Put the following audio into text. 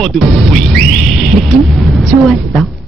모두 V 느낌 좋았어.